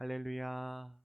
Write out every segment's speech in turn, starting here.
할렐루야.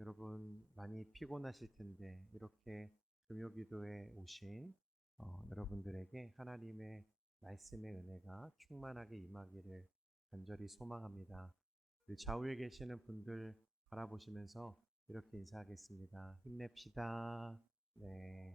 여러분 많이 피곤하실 텐데 이렇게 금요 기도에 오신 어, 여러분들에게 하나님의 말씀의 은혜가 충만하게 임하기를 간절히 소망합니다. 그 좌우에 계시는 분들 바라보시면서 이렇게 인사하겠습니다. 힘냅시다. 네.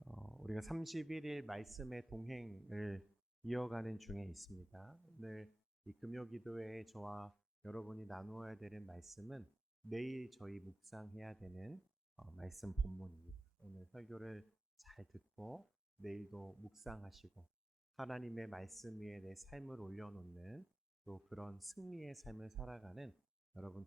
어, 우리가 31일 말씀의 동행을 이어가는 중에 있습니다. 오늘 이 금요 기도회에 저와 여러분이 나누어야 되는 말씀은 내일 저희 묵상해야 되는 어, 말씀 본문입니다. 오늘 설교를 잘 듣고 내일도 묵상하시고 하나님의 말씀 위에 내 삶을 올려놓는 또 그런 승리의 삶을 살아가는 여러분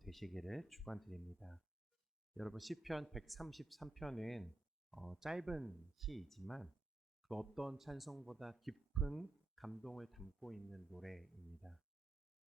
되시기를 축원드립니다. 여러분 시편 133편은 어, 짧은 시이지만 그 어떤 찬송보다 깊은 감동을 담고 있는 노래입니다.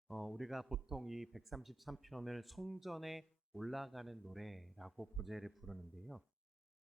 어, 우리가 보통 이 133편을 성전에 올라가는 노래라고 보제를 부르는데요.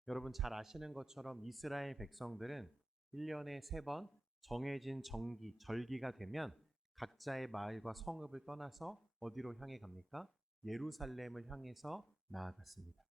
여러분 잘 아시는 것처럼 이스라엘 백성들은 1년에 3번 정해진 정기, 절기가 되면 각자의 마을과 성읍을 떠나서 어디로 향해 갑니까? 예루살렘을 향해서 나아갔습니다.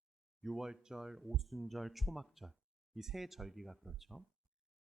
6월절, 오순절, 초막절 이 세 절기가 그렇죠.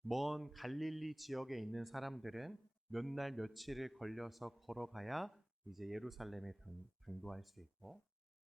먼 갈릴리 지역에 있는 사람들은 몇 날 며칠을 걸려서 걸어가야 이제 예루살렘에 당, 도할 수 있고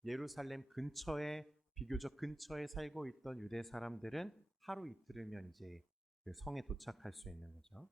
예루살렘 근처에 비교적 근처에 살고 있던 유대 사람들은 하루 이틀이면 이제 그 성에 도착할 수 있는 거죠.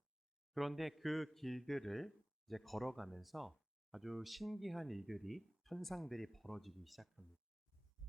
그런데 그 길들을 이제 걸어가면서 아주 신기한 일들이 현상들이 벌어지기 시작합니다.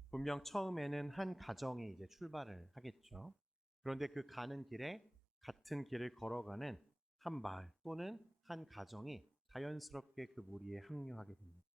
분명 처음에는 한 가정이 이제 출발을 하겠죠. 그런데 그 가는 길에 같은 길을 걸어가는 한 마을 또는 한 가정이 자연스럽게 그 무리에 합류하게 됩니다.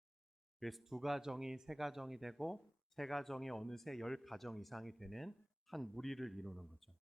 그래서 두 가정이 세 가정이 되고 세 가정이 어느새 열 가정 이상이 되는 한 무리를 이루는 거죠.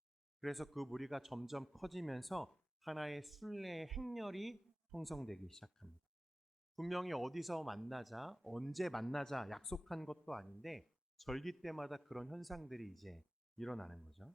그래서 그 무리가 점점 커지면서 하나의 순례의 행렬이 형성되기 시작합니다. 분명히 어디서 만나자, 언제 만나자 약속한 것도 아닌데 절기 때마다 그런 현상들이 이제 일어나는 거죠.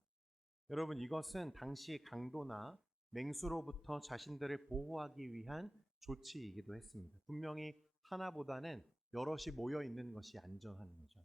여러분 이것은 당시 강도나 맹수로부터 자신들을 보호하기 위한 조치이기도 했습니다. 분명히 하나보다는 여럿이 모여 있는 것이 안전한 거죠.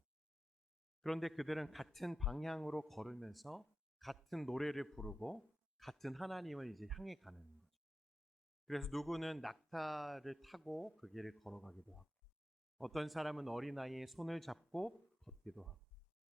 그런데 그들은 같은 방향으로 걸으면서 같은 노래를 부르고 같은 하나님을 이제 향해 가는 거죠. 그래서 누구는 낙타를 타고 그 길을 걸어가기도 하고, 어떤 사람은 어린아이의 손을 잡고 걷기도 하고,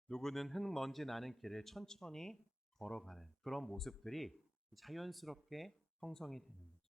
누구는 흙먼지 나는 길을 천천히 걸어가는 그런 모습들이 자연스럽게 형성이 되는 거죠.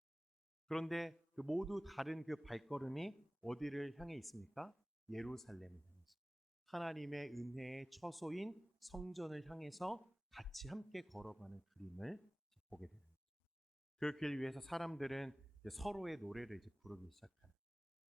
그런데 그 모두 다른 그 발걸음이 어디를 향해 있습니까? 예루살렘을 향해서. 하나님의 은혜의 처소인 성전을 향해서 같이 함께 걸어가는 그림을 보게 됩니다. 그 길 위에서 사람들은 서로의 노래를 이제 부르기 시작하는.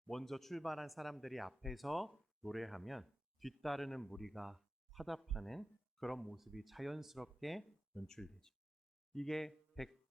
먼저 출발한 사람들이 앞에서 노래하면 뒤따르는 무리가 화답하는 그런 모습이 자연스럽게 연출되죠. 이게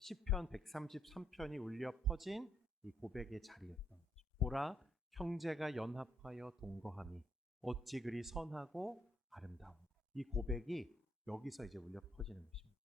10편 133편이 울려 퍼진 이 고백의 자리였던 거죠. 보라 형제가 연합하여 동거함이 어찌 그리 선하고 아름다운 이 고백이 여기서 이제 울려 퍼지는 것입니다.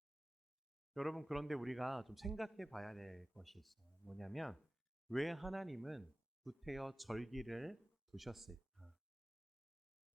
여러분 그런데 우리가 좀 생각해 봐야 될 것이 있어요. 뭐냐면 왜 하나님은 구태여 절기를 두셨을까?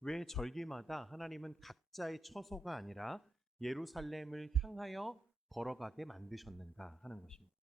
왜 절기마다 하나님은 각자의 처소가 아니라 예루살렘을 향하여 걸어가게 만드셨는가 하는 것입니다.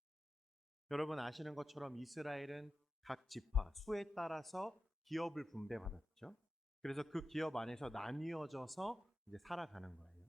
여러분 아시는 것처럼 이스라엘은 각 지파, 수에 따라서 기업을 분배받았죠. 그래서 그 기업 안에서 나뉘어져서 이제 살아가는 거예요.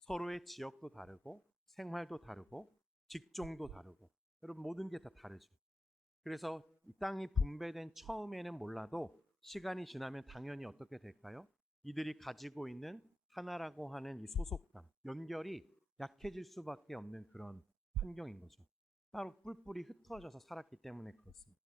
서로의 지역도 다르고 생활도 다르고 직종도 다르고 여러분 모든 게 다 다르죠. 그래서 이 땅이 분배된 처음에는 몰라도 시간이 지나면 당연히 어떻게 될까요? 이들이 가지고 있는 하나라고 하는 이 소속감, 연결이 약해질 수밖에 없는 그런 환경인 거죠. 따로 뿔뿔이 흩어져서 살았기 때문에 그렇습니다.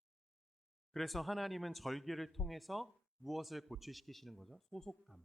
그래서 하나님은 절기를 통해서 무엇을 고취시키시는 거죠? 소속감.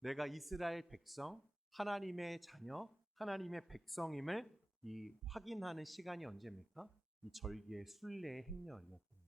내가 이스라엘 백성, 하나님의 자녀, 하나님의 백성임을 이 확인하는 시간이 언제입니까? 이 절기의 순례의 행렬이었던.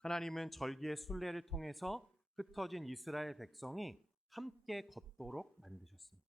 하나님은 절기의 순례를 통해서 흩어진 이스라엘 백성이 함께 걷도록 만드셨습니다.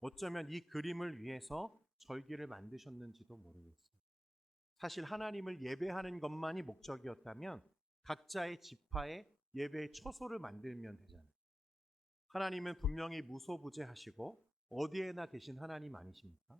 어쩌면 이 그림을 위해서 절기를 만드셨는지도 모르겠어요. 사실 하나님을 예배하는 것만이 목적이었다면 각자의 지파의 예배의 처소를 만들면 되잖아요. 하나님은 분명히 무소부재하시고 어디에나 계신 하나님 아니십니까?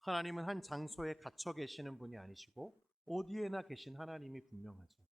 하나님은 한 장소에 갇혀 계시는 분이 아니시고 어디에나 계신 하나님이 분명하죠.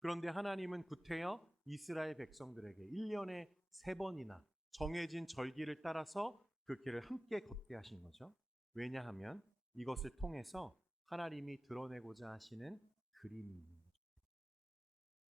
그런데 하나님은 구태여 이스라엘 백성들에게 1년에 세 번이나 정해진 절기를 따라서 그 길을 함께 걷게 하신 거죠. 왜냐하면 이것을 통해서 하나님이 드러내고자 하시는 그림이 있는 거죠.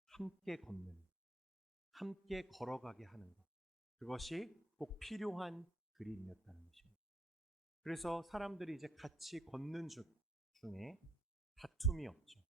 함께 걷는, 함께 걸어가게 하는 것. 그것이 꼭 필요한 그림이었다는 것입니다. 그래서 사람들이 이제 같이 걷는 중, 중에 다툼이 없죠.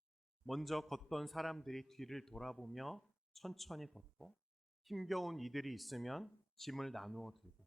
먼저 걷던 사람들이 뒤를 돌아보며 천천히 걷고 힘겨운 이들이 있으면 짐을 나누어 들고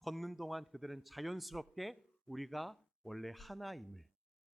걷는 동안 그들은 자연스럽게 우리가 원래 하나임을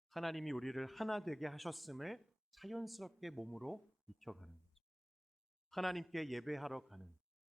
하나님이 우리를 하나 되게 하셨음을 자연스럽게 몸으로 익혀가는 거죠. 하나님께 예배하러 가는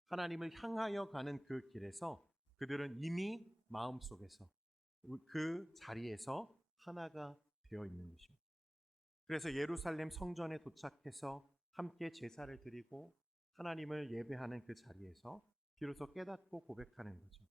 하나님을 향하여 가는 그 길에서 그들은 이미 마음속에서 그 자리에서 하나가 되어 있는 것입니다. 그래서 예루살렘 성전에 도착해서 함께 제사를 드리고 하나님을 예배하는 그 자리에서 비로소 깨닫고 고백하는 거죠.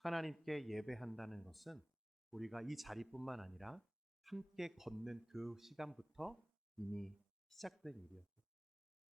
하나님께 예배한다는 것은 우리가 이 자리뿐만 아니라 함께 걷는 그 시간부터 이미 시작된 일이었고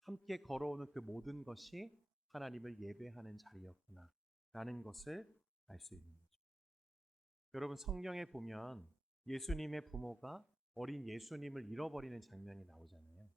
함께 걸어오는 그 모든 것이 하나님을 예배하는 자리였구나 라는 것을 알 수 있는 거죠. 여러분 성경에 보면 예수님의 부모가 어린 예수님을 잃어버리는 장면이 나오잖아요.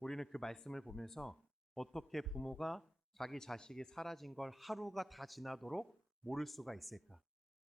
우리는 그 말씀을 보면서 어떻게 부모가 자기 자식이 사라진 걸 하루가 다 지나도록 모를 수가 있을까?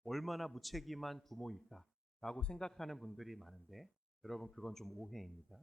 얼마나 무책임한 부모일까? 라고 생각하는 분들이 많은데 여러분 그건 좀 오해입니다.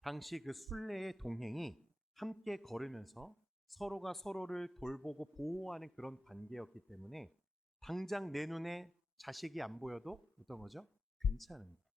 당시 그 순례의 동행이 함께 걸으면서 서로가 서로를 돌보고 보호하는 그런 관계였기 때문에 당장 내 눈에 자식이 안 보여도 어떤 거죠? 괜찮은 거예요.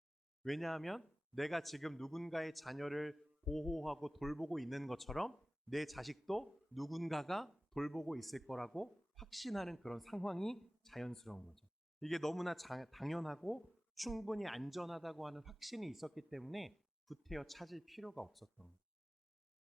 왜냐하면 내가 지금 누군가의 자녀를 보호하고 돌보고 있는 것처럼 내 자식도 누군가가 돌보고 있을 거라고 확신하는 그런 상황이 자연스러운 거죠. 이게 너무나 자, 당연하고 충분히 안전하다고 하는 확신이 있었기 때문에 구태여 찾을 필요가 없었던 거예요.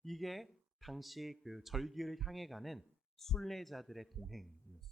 이게 당시 그 절기를 향해 가는 순례자들의 동행이었습니다.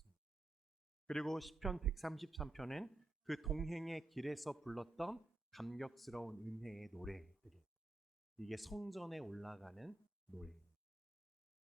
그리고 시편 133편은 그 동행의 길에서 불렀던 감격스러운 은혜의 노래들이 이게 성전에 올라가는 노래입니다.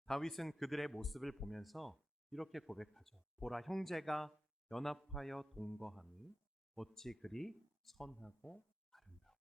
다윗은 그들의 모습을 보면서 이렇게 고백하죠. 보라 형제가 연합하여 동거함이 어찌 그리 선하고 아름다워.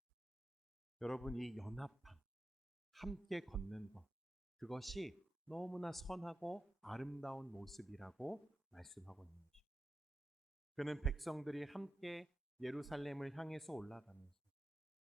여러분 이 연합함, 함께 걷는 것, 그것이 너무나 선하고 아름다운 모습이라고 말씀하고 있는 것입니다. 그는 백성들이 함께 예루살렘을 향해서 올라가면서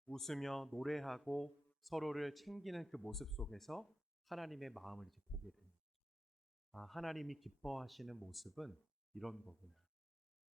웃으며 노래하고 서로를 챙기는 그 모습 속에서 하나님의 마음을 이제 보게 됩니다. 아, 하나님이 기뻐하시는 모습은 이런 거구나.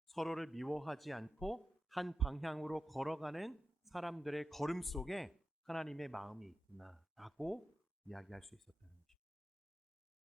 서로를 미워하지 않고 한 방향으로 걸어가는 사람들의 걸음 속에 하나님의 마음이 있구나라고 이야기할 수 있었다는 것입니다.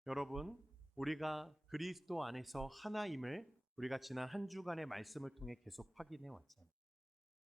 여러분, 우리가 그리스도 안에서 하나임을 우리가 지난 한 주간의 말씀을 통해 계속 확인해 왔잖아요.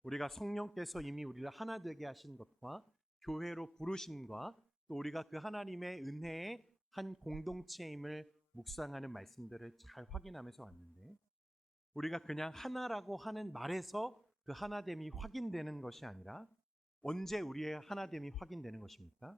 우리가 성령께서 이미 우리를 하나 되게 하신 것과 교회로 부르심과 또 우리가 그 하나님의 은혜의 한 공동체임을 묵상하는 말씀들을 잘 확인하면서 왔는데 우리가 그냥 하나라고 하는 말에서 그 하나됨이 확인되는 것이 아니라 언제 우리의 하나됨이 확인되는 것입니까?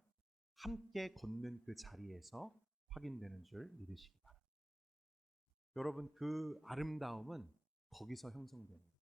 함께 걷는 그 자리에서 확인되는 줄 믿으시기. 여러분 그 아름다움은 거기서 형성됩니다.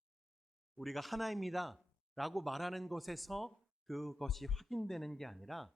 우리가 하나입니다. 라고 말하는 것에서 그것이 확인되는 게 아니라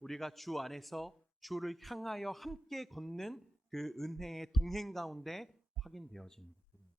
우리가 주 안에서 주를 향하여 함께 걷는 그 은혜의 동행 가운데 확인되어지는 것입니다.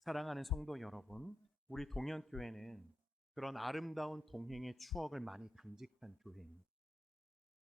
사랑하는 성도 여러분, 우리 동현교회는 그런 아름다운 동행의 추억을 많이 간직한 교회입니다.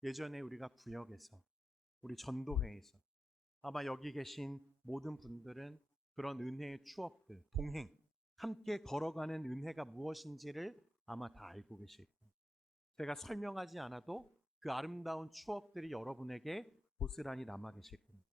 예전에 우리가 구역에서, 우리 전도회에서, 아마 여기 계신 모든 분들은 그런 은혜의 추억들, 동행, 함께 걸어가는 은혜가 무엇인지를 아마 다 알고 계실 거예요. 제가 설명하지 않아도 그 아름다운 추억들이 여러분에게 고스란히 남아 계실 겁니다.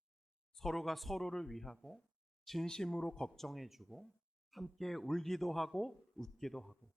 서로가 서로를 위하고 진심으로 걱정해주고 함께 울기도 하고 웃기도 하고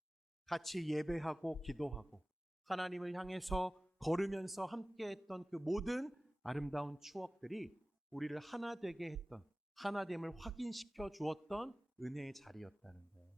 같이 예배하고 기도하고 하나님을 향해서 걸으면서 함께했던 그 모든 아름다운 추억들이 우리를 하나 되게 했던 하나됨을 확인시켜 주었던 은혜의 자리였다는 거예요.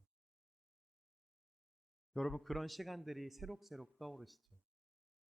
여러분 그런 시간들이 새록새록 떠오르시죠.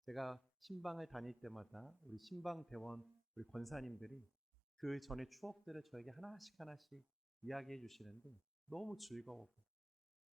제가 신방을 다닐 때마다 우리 신방 대원 우리 권사님들이 그 전의 추억들을 저에게 하나씩 하나씩 이야기해 주시는데 너무 즐거웠고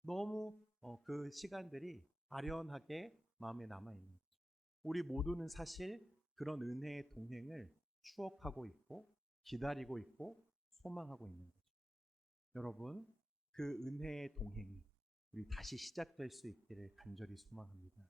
너무 어, 그 시간들이 아련하게 마음에 남아 있는 거죠. 우리 모두는 사실 그런 은혜의 동행을 추억하고 있고 기다리고 있고 소망하고 있는 거죠. 여러분 그 은혜의 동행이 우리 다시 시작될 수 있기를 간절히 소망합니다.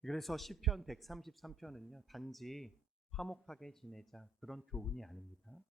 그래서 시편 133편은요 단지 화목하게 지내자 그런 교훈이 아닙니다.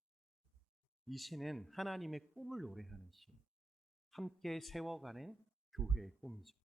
이 시는 하나님의 꿈을 노래하는 시, 함께 세워가는 교회의 꿈이죠.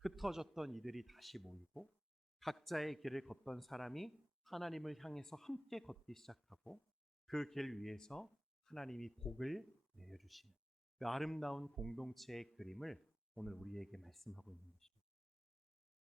흩어졌던 이들이 다시 모이고 각자의 길을 걷던 사람이 하나님을 향해서 함께 걷기 시작하고 그 길 위에서 하나님이 복을 내려주시는 그 아름다운 공동체의 그림을 오늘 우리에게 말씀하고 있는 것입니다.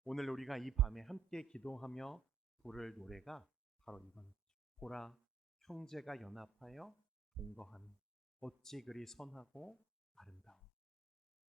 오늘 우리가 이 밤에 함께 기도하며 부를 노래가 바로 이겁니다. 보라 형제가 연합하여 동거하니 어찌 그리 선하고 아름다워.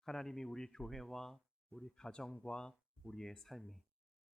하나님이 우리 교회와 우리 가정과 우리의 삶에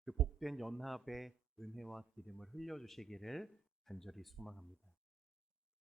그 복된 연합의 은혜와 기름을 흘려주시기를 간절히 소망합니다.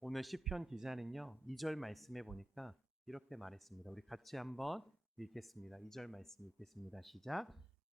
오늘 시편 기자는요 2절 말씀에 보니까 이렇게 말했습니다. 우리 같이 한번 읽겠습니다. 2절 말씀 읽겠습니다. 시작.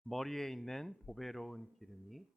머리에 있는 보배로운 기름이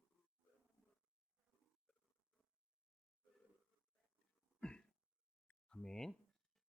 아멘.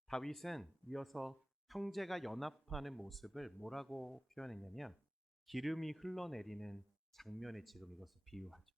다윗은 이어서 형제가 연합하는 모습을 뭐라고 표현했냐면 기름이 흘러내리는 장면에 지금 이것을 비유하죠.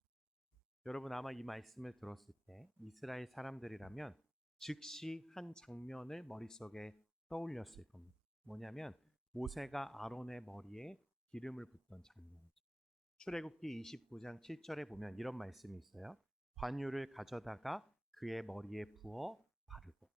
여러분 아마 이 말씀을 들었을 때 이스라엘 사람들이라면 즉시 한 장면을 머릿속에 떠올렸을 겁니다. 뭐냐면 모세가 아론의 머리에 기름을 붓던 장면이죠. 출애굽기 29장 7절에 보면 이런 말씀이 있어요. 관유를 가져다가 그의 머리에 부어 바르고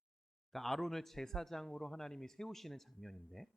그러니까 아론을 제사장으로 하나님이 세우시는 장면인데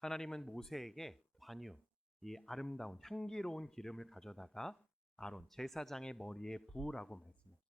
하나님은 모세에게 관유, 이 아름다운 향기로운 기름을 가져다가 아론 제사장의 머리에 부으라고 말씀합니다.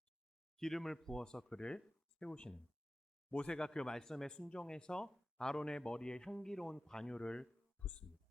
기름을 부어서 그를 세우시는 거예요. 모세가 그 말씀에 순종해서 아론의 머리에 향기로운 관유를 붓습니다.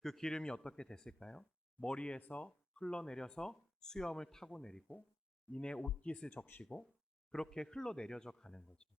그 기름이 어떻게 됐을까요? 머리에서 흘러내려서 수염을 타고 내리고 이내 옷깃을 적시고 그렇게 흘러내려져 가는 거죠.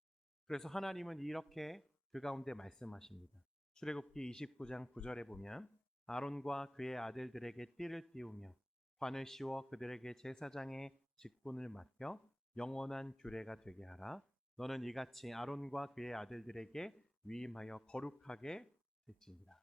그래서 하나님은 이렇게 그 가운데 말씀하십니다. 출애굽기 29장 9절에 보면 아론과 그의 아들들에게 띠를 띄우며 관을 씌워 그들에게 제사장의 직분을 맡겨 영원한 규례가 되게 하라. 너는 이같이 아론과 그의 아들들에게 위임하여 거룩하게 될지니라.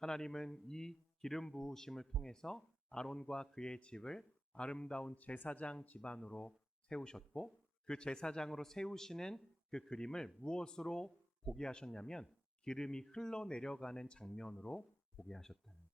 하나님은 이 기름 부으심을 통해서 아론과 그의 집을 아름다운 제사장 집안으로 세우셨고 그 제사장으로 세우시는 그 그림을 무엇으로 보게 하셨냐면 기름이 흘러내려가는 장면으로 보게 하셨다는 거예요.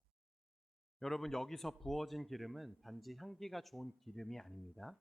여러분 여기서 부어진 기름은 단지 향기가 좋은 기름이 아닙니다.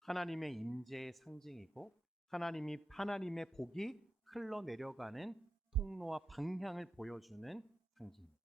하나님의 임재의 상징이고 하나님이 하나님의 복이 흘러 내려가는 통로와 방향을 보여주는 상징입니다.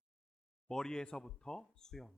머리에서부터 수염,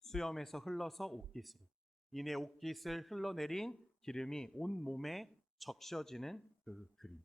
수염에서 흘러서 옷깃으로, 이내 옷깃을 흘러내린 기름이 온 몸에 적셔지는 그 그림.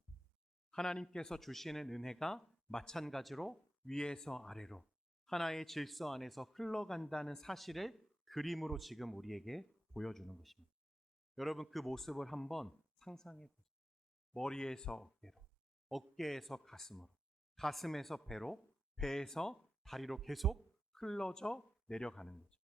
하나님께서 주시는 은혜가 마찬가지로 위에서 아래로 하나의 질서 안에서 흘러간다는 사실을 그림으로 지금 우리에게 보여주는 것입니다. 여러분 그 모습을 한번 상상해 보세요. 머리에서 어깨로, 어깨에서 가슴으로, 가슴에서 배로, 배에서 다리로 계속 흘러져 내려가는 거죠.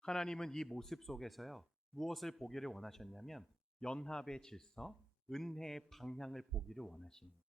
하나님은 이 모습 속에서요, 무엇을 보기를 원하셨냐면, 연합의 질서, 은혜의 방향을 보기를 원하십니다.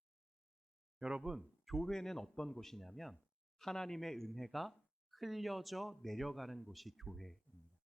여러분, 교회는 어떤 곳이냐면, 하나님의 은혜가 흘려져 내려가는 곳이 교회입니다.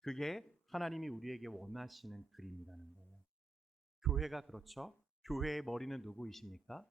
그게 하나님이 우리에게 원하시는 그림이라는 거예요. 교회가 그렇죠? 교회의 머리는 누구이십니까?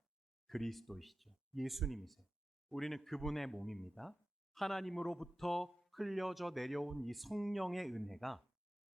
그리스도이시죠. 예수님이세요. 우리는 그분의 몸입니다. 하나님으로부터 흘려져 내려온 이 성령의 은혜가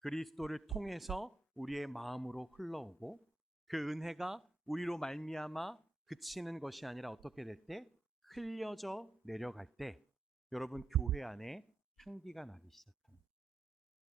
그리스도를 통해서 우리의 마음으로 흘러오고 그 은혜가 우리로 말미암아 그치는 것이 아니라 어떻게 될 때 흘려져 내려갈 때 여러분 교회 안에 향기가 나기 시작합니다.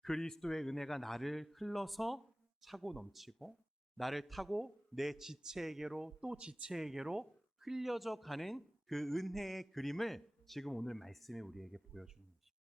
그리스도의 은혜가 나를 흘러서 차고 넘치고 나를 타고 내 지체에게로 또 지체에게로 흘려져 가는 그 은혜의 그림을 지금 오늘 말씀에 우리에게 보여주는 것입니다.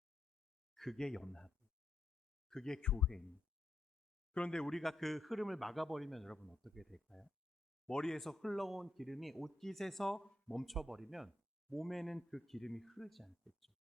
그게 연합, 그게 교회입니다. 그런데 우리가 그 흐름을 막아버리면 여러분 어떻게 될까요? 머리에서 흘러온 기름이 옷깃에서 멈춰버리면 몸에는 그 기름이 흐르지 않겠죠.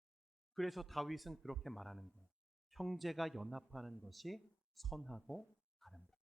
그래서 다윗은 그렇게 말하는 거예요. 형제가 연합하는 것이 선하고 아름답다.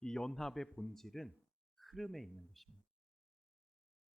이 연합의 본질은 흐름에 있는 것입니다.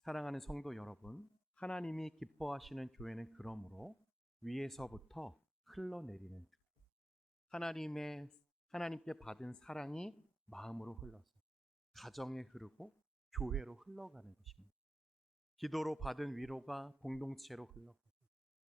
사랑하는 성도 여러분, 하나님이 기뻐하시는 교회는 그러므로 위에서부터 흘러내리는 교회. 하나님의 하나님께 받은 사랑이 마음으로 흘러서 가정에 흐르고 교회로 흘러가는 것입니다. 기도로 받은 위로가 공동체로 흘러가고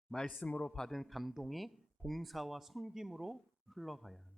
말씀으로 받은 감동이 봉사와 섬김으로 흘러가야 합니다.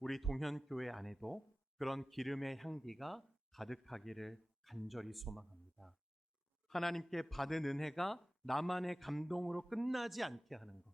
우리 동현교회 안에도 그런 기름의 향기가 가득하기를 간절히 소망합니다. 하나님께 받은 은혜가 나만의 감동으로 끝나지 않게 하는 것.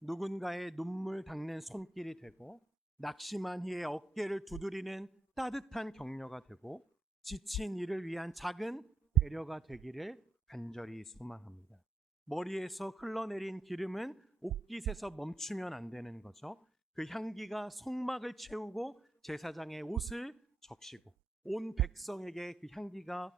누군가의 눈물 닦는 손길이 되고 낙심한 이의 어깨를 두드리는 따뜻한 격려가 되고 지친 이를 위한 작은 배려가 되기를 간절히 소망합니다. 머리에서 흘러내린 기름은 옷깃에서 멈추면 안 되는 거죠. 그 향기가 속막을 채우고 제사장의 옷을 적시고 온 백성에게 그 향기가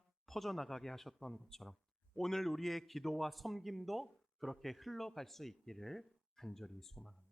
퍼져나가게 하셨던 것처럼 오늘 우리의 기도와 섬김도 그렇게 흘러갈 수 있기를 간절히 소망합니다.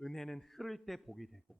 은혜는 흐를 때 복이 되고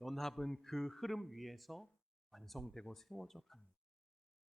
연합은 그 흐름 위에서 완성되고 세워져 갑니다.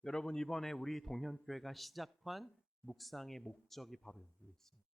여러분 이번에 우리 동현교회가 시작한 묵상의 목적이 바로 여기 있습니다.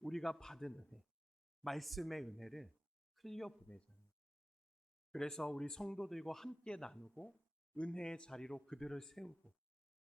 우리가 받은 은혜, 말씀의 은혜를 흘려 보내잖아요. 그래서 우리 성도들과 함께 나누고 은혜의 자리로 그들을 세우고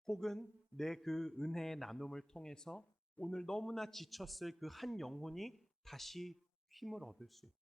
혹은 내 그 은혜의 나눔을 통해서 오늘 너무나 지쳤을 그 한 영혼이 다시 힘을 얻을 수 있고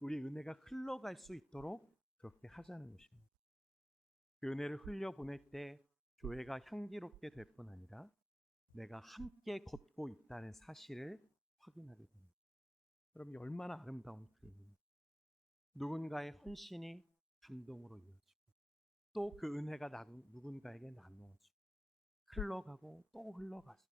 우리 은혜가 흘러갈 수 있도록 그렇게 하자는 것입니다. 그 은혜를 흘려 보낼 때 교회가 향기롭게 될 뿐 아니라 내가 함께 걷고 있다는 사실을 확인하게 됩니다. 그럼 얼마나 아름다운 그림입니까? 누군가의 헌신이 감동으로 이어지고 또 그 은혜가 누군가에게 나누어지고 흘러가고 또 흘러가서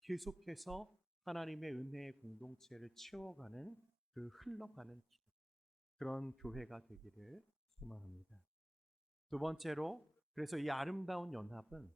계속해서 하나님의 은혜의 공동체를 채워가는 그 흘러가는 길. 그런 교회가 되기를 소망합니다. 두 번째로 그래서 이 아름다운 연합은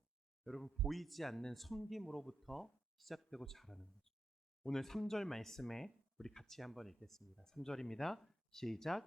여러분 보이지 않는 섬김으로부터 시작되고 자라는 거죠. 오늘 3절 말씀에 우리 같이 한번 읽겠습니다. 3절입니다. 시작.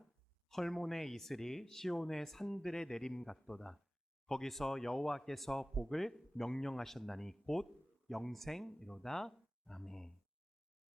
헐몬의 이슬이 시온의 산들에 내림 같도다. 거기서 여호와께서 복을 명령하셨나니 곧 영생이로다. 아멘.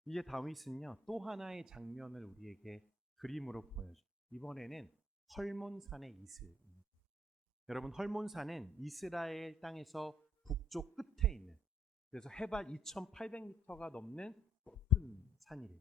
이제 다윗은요 또 하나의 장면을 우리에게 그림으로 보여줘. 이번에는 헐몬산의 이슬입니다. 여러분 헐몬산은 이스라엘 땅에서 북쪽 끝에 있는 그래서 해발 2,800m가 넘는 높은 산이에요.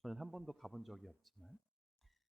저는 한 번도 가본 적이 없지만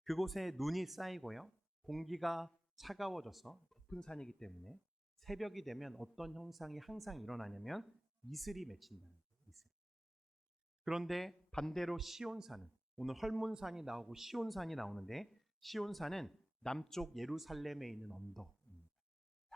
그곳에 눈이 쌓이고요. 공기가 차가워져서 높은 산이기 때문에 새벽이 되면 어떤 현상이 항상 일어나냐면 이슬이 맺힌다는 거예요. 이슬. 그런데 반대로 시온산은 오늘 헐몬산이 나오고 시온산이 나오는데 시온산은 남쪽 예루살렘에 있는 언덕입니다.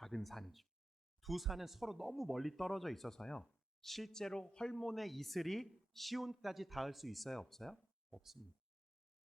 작은 산이죠. 두 산은 서로 너무 멀리 떨어져 있어서요. 실제로 헐몬의 이슬이 시온까지 닿을 수 있어요, 없어요? 없습니다.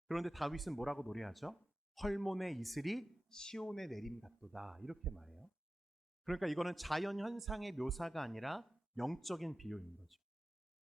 그런데 다윗은 뭐라고 노래하죠? 헐몬의 이슬이 시온에 내림 같도다 이렇게 말해요. 그러니까 이거는 자연 현상의 묘사가 아니라 영적인 비유인 거죠.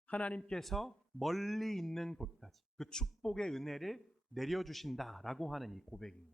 하나님께서 멀리 있는 곳까지 그 축복의 은혜를 내려주신다라고 하는 이 거예요.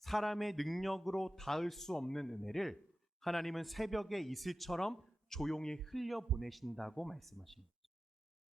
사람의 능력으로 닿을 수 없는 은혜를 하나님은 새벽의 이슬처럼 조용히 흘려 보내신다고 말씀하십니다.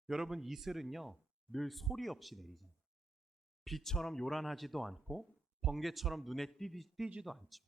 여러분 이슬은요 늘 소리 없이 내리잖아요. 비처럼 요란하지도 않고 번개처럼 눈에 띄지, 도 않죠.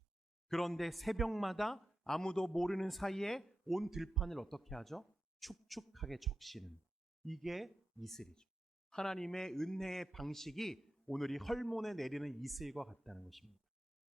그런데 새벽마다 아무도 모르는 사이에 온 들판을 어떻게 하죠? 축축하게 적시는 이게 이슬이죠. 하나님의 은혜의 방식이 오늘 이 헐몬에 내리는 이슬과 같다는 것입니다.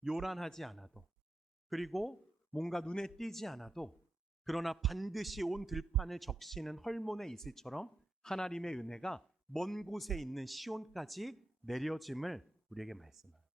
요란하지 않아도 그리고 뭔가 눈에 띄지 않아도 그러나 반드시 온 들판을 적시는 헐몬의 이슬처럼 하나님의 은혜가 먼 곳에 있는 시온까지 내려짐을 우리에게 말씀합니다.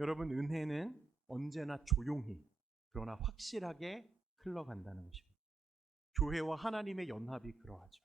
여러분 은혜는 언제나 조용히 그러나 확실하게 흘러간다는 것입니다. 교회와 하나님의 연합이 그러하죠.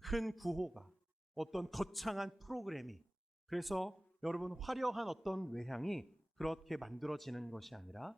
큰 구호가 어떤 거창한 프로그램이 그래서 여러분 화려한 어떤 외향이 그렇게 만들어지는 것이 아니라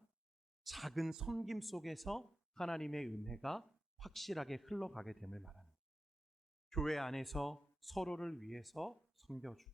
작은 섬김 속에서 하나님의 은혜가 확실하게 흘러가게 됨을 말합니다. 교회 안에서 서로를 위해서 섬겨주고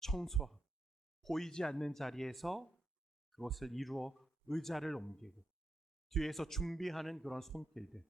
청소하고 보이지 않는 자리에서 그것을 이루어 의자를 옮기고 뒤에서 준비하는 그런 손길들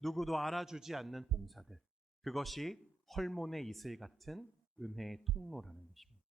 누구도 알아주지 않는 봉사들 그것이 헐몬의 이슬 같은 은혜의 통로라는 것입니다.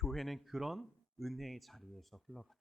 교회는 그런 은혜의 자리에서 흘러가요.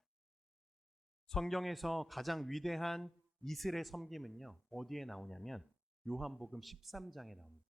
성경에서 가장 위대한 이슬의 섬김은요 어디에 나오냐면 요한복음 13장에 나옵니다.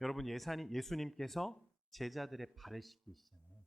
여러분 예사님 예수님께서 제자들의 발을 씻기시잖아요.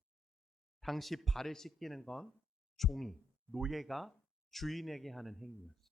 당시 발을 씻기는 건 종이 노예가 주인에게 하는 행위였어요.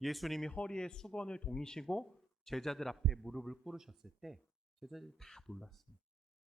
예수님이 허리에 수건을 동이시고 제자들 앞에 무릎을 꿇으셨을 때 제자들이 다 놀랐습니다.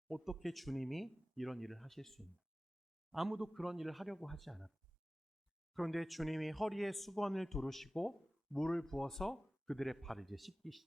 어떻게 주님이 이런 일을 하실 수 있나? 아무도 그런 일을 하려고 하지 않았고. 그런데 주님이 허리에 수건을 두르시고 물을 부어서 그들의 발을 이제 씻기시죠.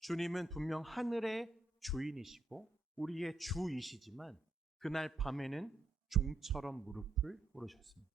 주님은 분명 하늘의 주인이시고 우리의 주이시지만 그날 밤에는 종처럼 무릎을 꿇으셨습니다.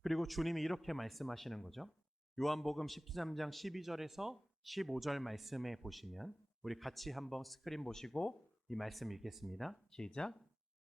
그리고 주님이 이렇게 말씀하시는 거죠. 요한복음 13장 12절에서 15절 말씀에 보시면 우리 같이 한번 스크린 보시고 이 말씀 읽겠습니다. 시작.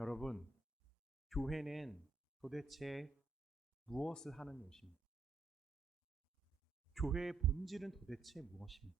여러분 교회는 도대체 무엇을 하는 곳입니까? 교회의 본질은 도대체 무엇입니까?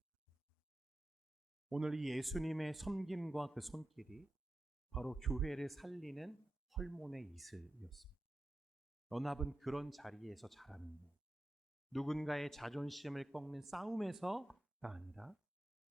오늘 이 예수님의 섬김과 그 손길이 바로 교회를 살리는 헐몬의 이슬이었습니다. 연합은 그런 자리에서 자라는 거예요. 누군가의 자존심을 꺾는 싸움에서가 아니라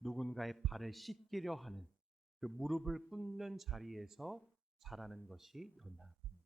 누군가의 발을 씻기려 하는 그 무릎을 꿇는 자리에서 자라는 것이 연합입니다.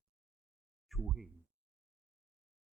교회입니다.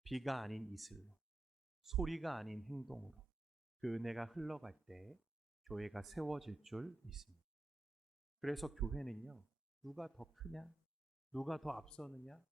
비가 아닌 이슬로, 소리가 아닌 행동으로 그 은혜가 흘러갈 때 교회가 세워질 줄 믿습니다. 그래서 교회는요, 누가 더 크냐? 누가 더 앞서느냐?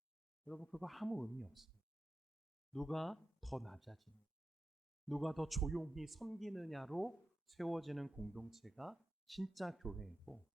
여러분, 그거 아무 의미 없습니다. 누가 더 낮아지냐? 누가 더 조용히 섬기느냐로 세워지는 공동체가 진짜 교회이고,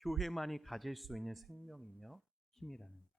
교회만이 가질 수 있는 생명이며 힘이라는 거예요.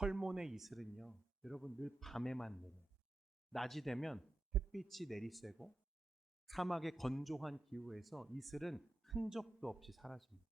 헐몬의 이슬은요, 여러분 늘 밤에만 내려요. 낮이 되면 햇빛이 내리쬐고 사막의 건조한 기후에서 이슬은 흔적도 없이 사라집니다.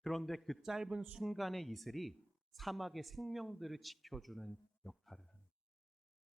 그런데 그 짧은 순간의 이슬이 사막의 생명들을 지켜주는 역할을 합니다.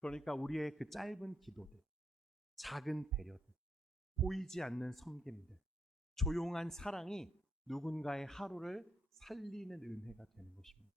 그러니까 우리의 그 짧은 기도들, 작은 배려들, 보이지 않는 섬김들, 조용한 사랑이 누군가의 하루를 살리는 은혜가 되는 것입니다.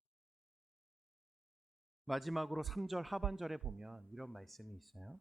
마지막으로 3절 하반절에 보면 이런 말씀이 있어요.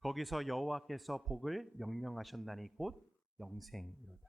거기서 여호와께서 복을 명령하셨나니 곧 영생이로다.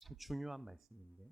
참 중요한 말씀인데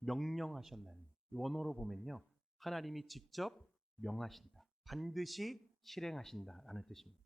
명령하셨나니 원어로 보면요. 하나님이 직접 명하신다. 반드시 실행하신다라는 뜻입니다.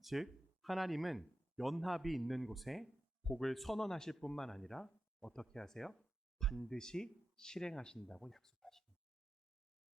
즉 하나님은 연합이 있는 곳에 복을 선언하실 뿐만 아니라 어떻게 하세요? 반드시 실행하신다고 약속하십니다.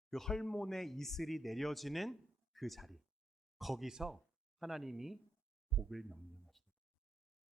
그 헐몬의 이슬이 내려지는 그 자리, 거기서 하나님이 복을 명령하신다.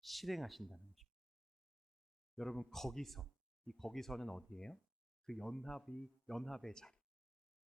실행하신다는 거죠. 여러분 거기서 이 거기서는 어디예요? 그 연합이 연합의 자리.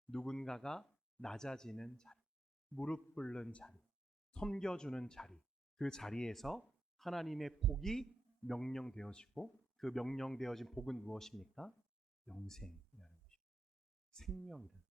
누군가가 낮아지는 자리, 무릎 꿇는 자리, 섬겨주는 자리. 그 자리에서 하나님의 복이 명령되어지고 그 명령되어진 복은 무엇입니까? 영생이라는 것입니다. 생명이라는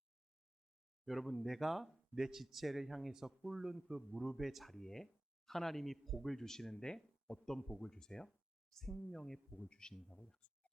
여러분 내가 내 지체를 향해서 꿇는 그 무릎의 자리에 하나님이 복을 주시는데 어떤 복을 주세요? 생명의 복을 주신다고 약속하십니다.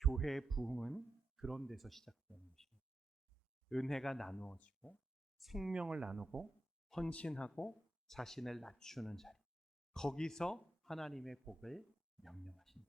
교회의 부흥은 그런 데서 시작되는 것입니다. 은혜가 나누어지고 생명을 나누고 헌신하고 자신을 낮추는 자리. 거기서 하나님의 복을 명령하신다.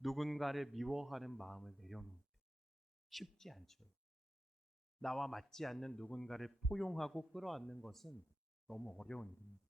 누군가를 미워하는 마음을 내려놓는 쉽지 않죠. 나와 맞지 않는 누군가를 포용하고 끌어안는 것은 너무 어려운 일입니다.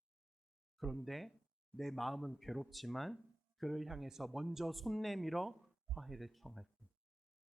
그런데 내 마음은 괴롭지만 그를 향해서 먼저 손 내밀어 화해를 청할 때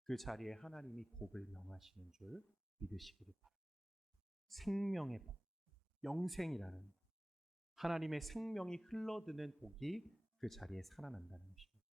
그 자리에 하나님이 복을 명하시는 줄 믿으시기를 바랍니다. 생명의 복, 영생이라는 것. 하나님의 생명이 흘러드는 복이 그 자리에 살아난다는 것입니다.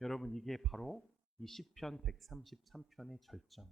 여러분 이게 바로 이 시편 133편의 절정.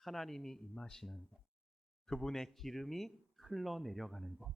하나님이 임하시는 곳. 그분의 기름이 흘러내려가는 곳.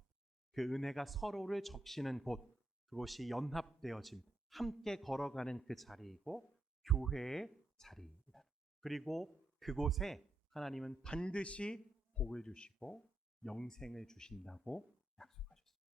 그 은혜가 서로를 적시는 곳. 그곳이 연합되어짐. 함께 걸어가는 그 자리이고 교회의 자리입니다. 그리고 그곳에 하나님은 반드시 복을 주시고 영생을 주신다고 약속하셨습니다.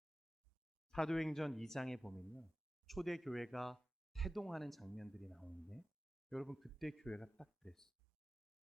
사도행전 2장에 보면요. 초대 교회가 태동하는 장면들이 나오는데 여러분 그때 교회가 딱 그랬어요.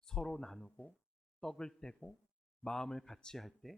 서로 나누고 떡을 떼고 마음을 같이 할 때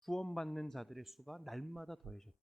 구원받는 자들의 수가 날마다 더해졌다.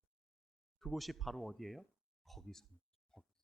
그곳이 바로 어디예요? 거기서입니다. 거기서.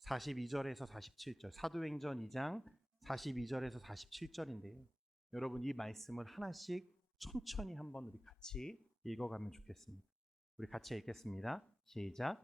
42절에서 47절 사도행전 2장 42절에서 47절인데요. 여러분 이 말씀을 하나씩 천천히 한번 우리 같이 읽어가면 좋겠습니다. 우리 같이 읽겠습니다. 시작.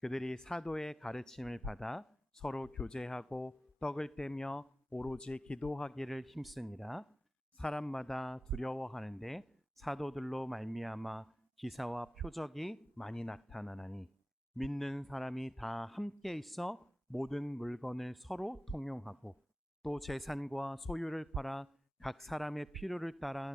그들이 사도의 가르침을 받아 서로 교제하고 떡을 떼며 오로지 기도하기를 힘쓰니라. 사람마다 두려워하는데 사도들로 말미암아 기사와 표적이 많이 나타나나니 믿는 사람이 다 함께 있어 모든 물건을 서로 통용하고 또 재산과 소유를 팔아 각 사람의 필요를 따라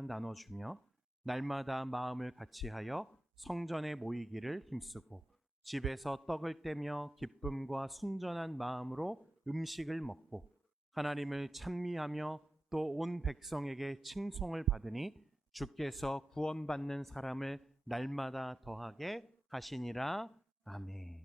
나눠주며 날마다 마음을 같이하여 성전에 모이기를 힘쓰고 집에서 떡을 떼며 기쁨과 순전한 마음으로 음식을 먹고 하나님을 찬미하며 또 온 백성에게 칭송을 받으니 주께서 구원받는 사람을 날마다 더하게 하시니라 아멘.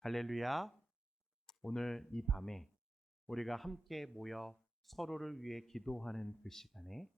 할렐루야. 오늘 이 밤에 우리가 함께 모여 서로를 위해 기도하는 그 시간에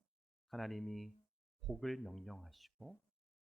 하나님이 복을 명령하시고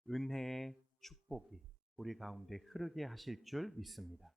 은혜의 축복이 우리 가운데 흐르게 하실 줄 믿습니다.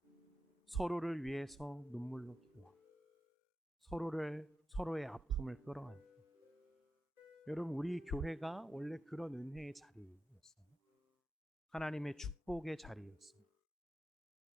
서로를 위해서 눈물로 기도하고 서로를 서로의 아픔을 끌어안고 여러분 우리 교회가 원래 그런 은혜의 자리였어요. 하나님의 축복의 자리였어요.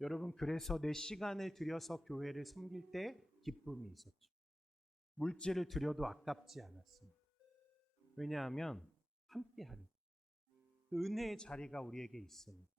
여러분 그래서 내 시간을 들여서 교회를 섬길 때 기쁨이 있었죠. 물질을 들여도 아깝지 않았습니다. 왜냐하면 함께하는 그 은혜의 자리가 우리에게 있습니다.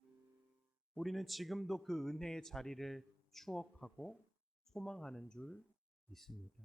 우리는 지금도 그 은혜의 자리를 추억하고 소망하는 줄 믿습니다.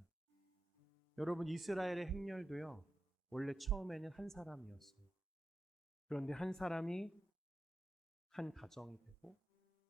여러분 이스라엘의 행렬도요. 원래 처음에는 한 사람이었어요. 그런데 한 사람이 한 가정이 되고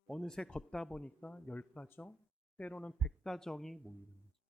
어느새 걷다 보니까 열 가정, 때로는 백 가정이 모이는 거죠.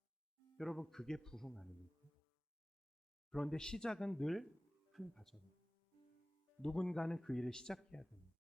여러분 그게 부흥 아닙니까? 그런데 시작은 늘 한 가정이에요. 누군가는 그 일을 시작해야 됩니다.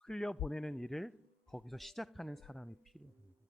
흘려 보내는 일을 거기서 시작하는 사람이 필요합니다.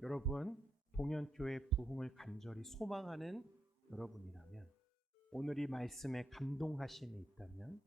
여러분 동현교회 부흥을 간절히 소망하는 여러분이라면 오늘 이 말씀에 감동하심이 있다면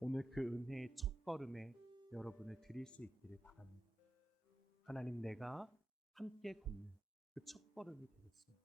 오늘 그 은혜의 첫걸음에 여러분을 드릴 수 있기를 바랍니다. 하나님 내가 함께 걷는 그 첫걸음이 되겠습니다.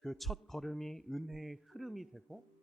그 첫걸음이 은혜의 흐름이 되고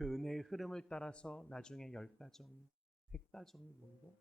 그 은혜의 흐름을 따라서 나중에 열 가정이 백 가정이 모이고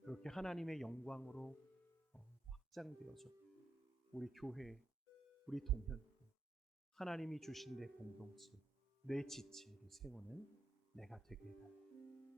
그렇게 하나님의 영광으로 어, 확장되어져 우리 교회, 우리 동현교 하나님이 주신 내 공동체, 내 지체를 세우는 내가 되게 해달라.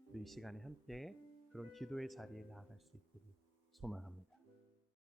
우리 이 시간에 함께 그런 기도의 자리에 나아갈 수 있기를 소망합니다.